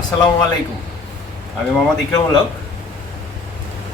আসসালামু আলাইকুম। আমি মোহাম্মদ ইকরামুল হক।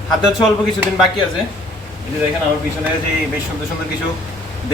হাতে হচ্ছে অল্প কিছুদিন বাকি আছে। যে দেখেন আমার পিছনে যে বেশ সুন্দর সুন্দর কিছু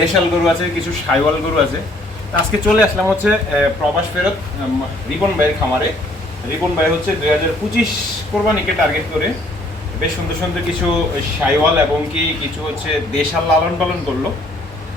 দেশাল গরু আছে কিছু সাইওয়াল গরু আছে। আজকে চলে আসলাম হচ্ছে প্রবাস ফেরত রিবন ভাইয়ের খামারে। রিবন ভাই হচ্ছে দুই হাজার পঁচিশ কোরবানিকে টার্গেট করে। বেশ সুন্দর সুন্দর কিছু সাইওয়াল এবং কি কিছু হচ্ছে দেশাল লালন পালন করল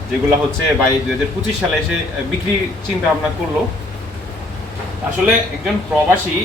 যেগুলো হচ্ছে ভাই দুই হাজার পঁচিশ সালে এসে আহ, বিক্রির চিন্তা ভাবনা করল। আসলে একজন প্রবাসী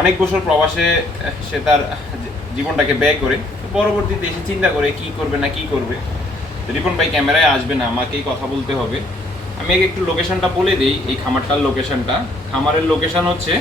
অনেক বছর প্রবাসে সে তার জীবনটাকে ব্যয় করে। পরবর্তীতে এসে চিন্তা করে কি করবে না কি করবে। রিপন ভাই ক্যামেরায় আসবে না, আমাকেই কথা বলতে হবে। আমি আগে একটু লোকেশনটা বলে দিই, এই খামারটার লোকেশনটা খামারের লোকেশন হচ্ছে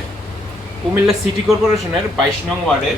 কুমিল্লা সিটি কর্পোরেশনের বাইশ নং ওয়ার্ডের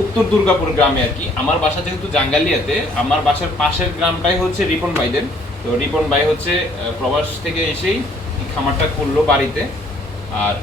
উত্তর দুর্গাপুর গ্রামে আর কি। আমার বাসা যেহেতু জাঙ্গালিয়াতে, আমার বাসার পাশের গ্রামটাই হচ্ছে রিপন ভাইদের। তো রিপন ভাই হচ্ছে প্রবাস থেকে এসেই খামারটা করল বাড়িতে। আর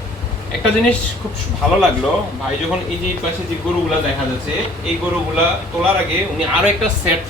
একটা জিনিস খুব ভালো লাগল, ভাই যখন এই যে পাশে যে গরুগুলা দেখা যাচ্ছে, এই গরুগুলা তোলার আগে উনি আরও একটা সেট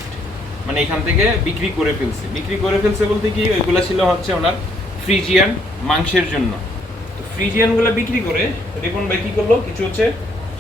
মানে এখান থেকে বিক্রি করে ফেলছে। বিক্রি করে ফেলছে বলতে কি, ওইগুলা ছিল হচ্ছে ওনার ফ্রিজিয়ান মাংসের জন্য। তো ফ্রিজিয়ানগুলো বিক্রি করে রিপন ভাই কি করল, কিছু হচ্ছে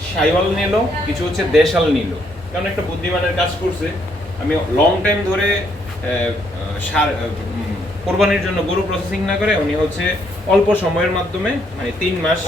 সাইওয়াল নিল, কিছু হচ্ছে দেশাল নিল। কারণ একটা বুদ্ধিমানের কাজ করছে। আমি লং টাইম ধরে সার কোরবানির জন্য গরু প্রসেসিং না করে উনি হচ্ছে অল্প সময়ের মাধ্যমে মানে তিন মাস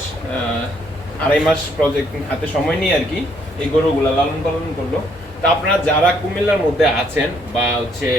আড়াই মাস প্রজেক্ট হাতে সময় নিয়ে আর কি এই গরুগুলা লালন পালন করল। তা আপনারা যারা কুমিল্লার মধ্যে আছেন বা হচ্ছে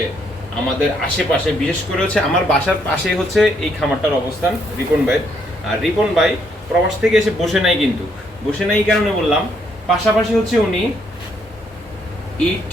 আমাদের আশেপাশে, বিশেষ করে হচ্ছে আমার বাসার পাশে হচ্ছে এই খামারটার অবস্থান, রিপন ভাই। আর রিপন ভাই প্রবাস থেকে এসে বসে নাই কিন্তু। বসে নাই কারণে বললাম, পাশাপাশি হচ্ছে উনি ইট,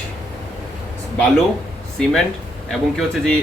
বালু, সিমেন্ট এবং কি হচ্ছে যে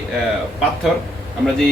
পাথর, আমরা যে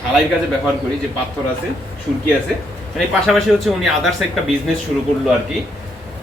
ঢালাইয়ের কাজে ব্যবহার করি, যে পাথর আছে, সুরকি আছে মানে পাশাপাশি হচ্ছে উনি আদার্স একটা বিজনেস শুরু করল আর কি।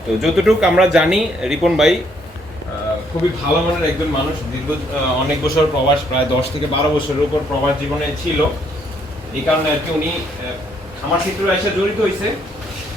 তো যতটুকু আমরা জানি, রিপন ভাই খুবই ভালো মানের একজন মানুষ, দীর্ঘ অনেক বছর প্রবাস, প্রায় দশ থেকে বারো বছরের উপর প্রবাস জীবনে ছিল। এই কারণে আর কি উনি খামার সেক্টরে এসে জড়িত হয়েছে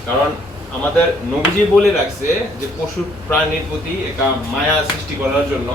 কারণ আমাদের নবীজি বলে রাখছে যে, পশু প্রাণীর প্রতি একটা মায়া সৃষ্টি করার জন্য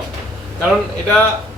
কারণ এটা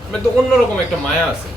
মানে তো অন্যরকম একটা মায়া আছে।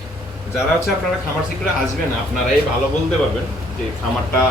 যারা হচ্ছে আপনারা খামার সেক্টরে আসবেন, আপনারাই ভালো বলতে পারবেন যে খামারটা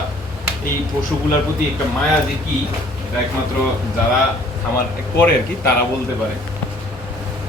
এই পশুগুলার প্রতি একটা মায়া যে কি, এটা একমাত্র যারা খামার করে আর কি, তারা বলতে পারে।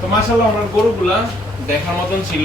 তো মাসাল্লাহ আমার গরুগুলা দেখার মতন ছিল।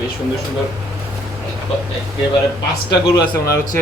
বেশ সুন্দর সুন্দর একেবারে পাঁচটা গরু আছে, ওনার হচ্ছে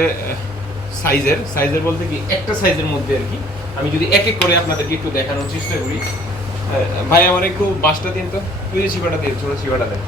সাইজের। সাইজের বলতে কি, একটা সাইজের মধ্যে আর কি। আমি যদি এক এক করে আপনাদেরকে একটু দেখানোর চেষ্টা করি। ভাই, আমার একটু বাসটা দিন তো। তুই যে চিপাটা দিন ছোট চিপাটা দেন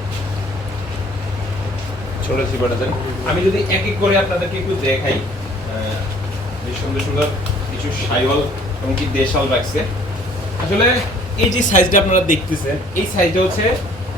ছোট চিপাটা দেন আমি যদি এক এক করে আপনাদেরকে একটু দেখাই সুন্দর সুন্দর কিছু সাইওয়াল এবং কি দেশাল রাখছে। আসলে এই যে সাইজটা আপনারা দেখতেছেন, এই সাইজটা হচ্ছে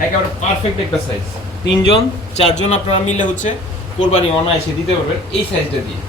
একেবারে পারফেক্ট একটা সাইজ তিনজন, চারজন আপনারা মিলে হচ্ছে কোরবানি অনায়াসে দিতে পারবেন এই সাইজটা দিয়ে।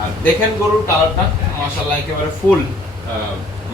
আর দেখেন গরুর কালারটা মাশাল্লাহ একেবারে ফুল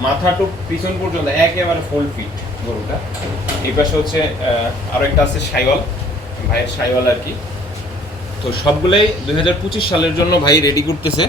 মাথা টু পিছন পর্যন্ত একেবারে ফুল ফিট গরুটা। এই পাশে হচ্ছে আহ, আরও একটা আছে সাইওয়াল ভাইয়ের সাইওয়াল আর কি। তো সবগুলাই দু হাজার পঁচিশ সালের জন্য ভাই রেডি করতেছে।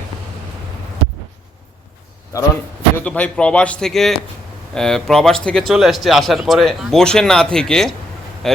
কারণ যেহেতু ভাই প্রবাস থেকে প্রবাস থেকে চলে আসছে আসার পরে বসে না থেকে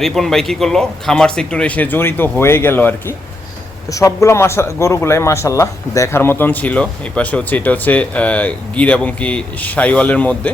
রিপন ভাই কী করল? খামার সেক্টরে এসে জড়িত হয়ে গেল আর কি। তো সবগুলো মাসা গরুগুলাই মাসাল্লাহ দেখার মতন ছিল। এই পাশে হচ্ছে, এটা হচ্ছে গির এবং কি সাইওয়ালের মধ্যে।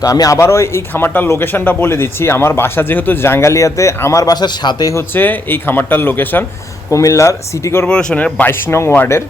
তো আমি আবারও এই খামারটার লোকেশানটা বলে দিচ্ছি। আমার বাসা যেহেতু জাঙ্গালিয়াতে, আমার বাসার সাথেই হচ্ছে এই খামারটার লোকেশন। কুমিল্লার সিটি কর্পোরেশনের বাইশ নং ওয়ার্ডের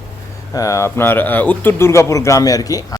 আপনার উত্তর দুর্গাপুর গ্রামে আর কি।